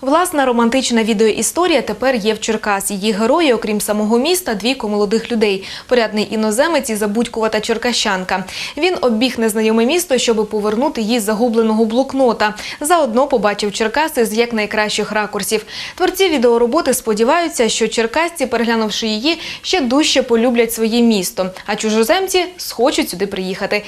Власна романтична відеоісторія тепер є в Черкас. Її герої, окрім самого міста, двійко молодих людей. Порядний іноземець і забудькувата черкащанка. Він обіг незнайоме місто, щоб повернути їй загубленого блокнота. Заодно побачив Черкаси з якнайкращих ракурсів. Творці відеороботи сподіваються, що черкасці, переглянувши її, ще дужче полюблять своє місто. А чужоземці схочуть сюди приїхати.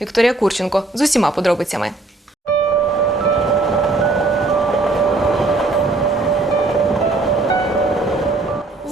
Вікторія Курченко з усіма подробицями.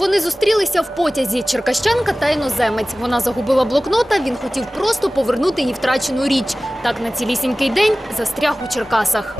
Вони зустрілися в потязі черкащанка та іноземець. Вона загубила блокнота, він хотів просто повернути їй втрачену річ. Так на цілісінький день застряг у Черкасах.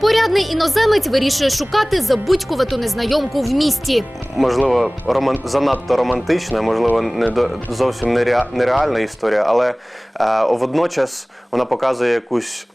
Порядний іноземець вирішує шукати забудькувату незнайомку в місті. можливо, роман... занадто романтична, можливо, не до... зовсім нереальна історія, але е, водночас вона показує якусь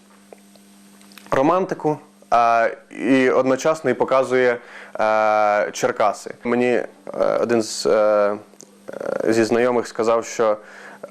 романтику. а, і одночасно і показує а, Черкаси. Мені а, один з, е, е, зі знайомих сказав, що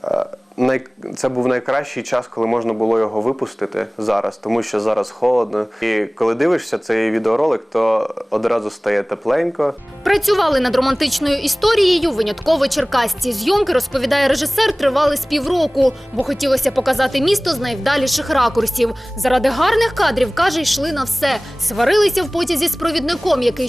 е, най... це був найкращий час, коли можна було його випустити зараз, тому що зараз холодно. І коли дивишся цей відеоролик, то одразу стає тепленько. Працювали над романтичною історією винятково черкасці. Зйомки, розповідає режисер, тривали з півроку, бо хотілося показати місто з найвдаліших ракурсів. Заради гарних кадрів, каже, йшли на все. Сварилися в потязі з провідником, який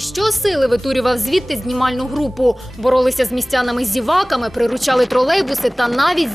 щосили витурював звідти знімальну групу. Боролися з містянами зіваками, приручали тролейбуси та навіть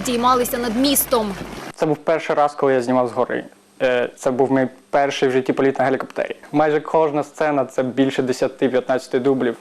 здіймалися над містом. Це був перший раз, коли я знімав згори. Е, Це був мій перший в житті політ на гелікоптері. Майже кожна сцена це більше 10-15 дублів.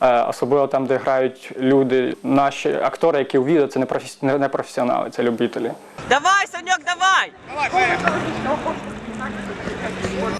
Е, Особливо там, де грають люди, наші актори, які у відео, це не професі- не- професіонали, це любителі. Давай, Санек, давай!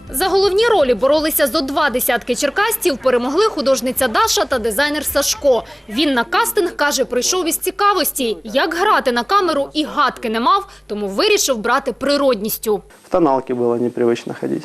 За головні ролі боролися зо два десятки черкасців. Перемогли художниця Даша та дизайнер Сашко. Він на кастинг каже, прийшов із цікавості, як грати на камеру і гадки не мав, тому вирішив брати природністю. В тоналке было непривычно ходить.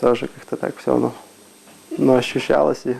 Тоже как-то так все оно но ощущалось. И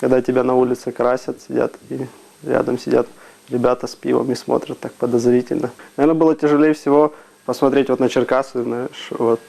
когда тебя на улице красят, сидят и рядом сидят ребята с пивом и смотрят так подозрительно. Наверное, было тяжелее всего посмотреть вот на Черкасы, знаешь, вот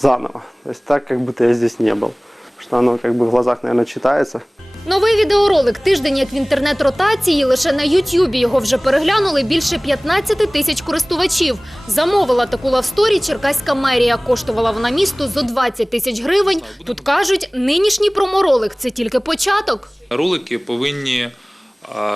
заново. То есть так, как будто я здесь не был. Потому что оно как бы в глазах, наверное, читается. Новий відеоролик тиждень як в інтернет-ротації. Лише на Ютюбі його вже переглянули більше 15 тисяч користувачів. Замовила таку лавсторі черкаська мерія. Коштувала вона місту зо 20 тисяч гривень. Тут кажуть, нинішній проморолик – це тільки початок. Ролики повинні а,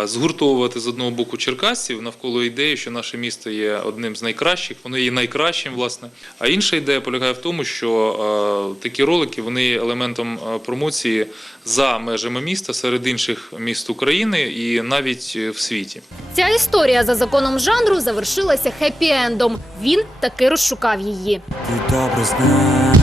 згуртовувати з одного боку черкасців навколо ідеї, що наше місто є одним з найкращих, воно є найкращим, власне. А інша ідея полягає в тому, що такі ролики вони є елементом промоції за межами міста серед інших міст України і навіть е, в світі. Ця історія за законом жанру завершилася хеппі-ендом. Він таки розшукав її. Ти добре знаєш,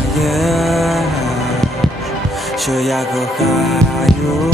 що я кохаю.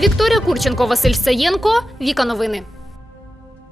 Вікторія Курченко, Василь Саєнко, Віка Новини.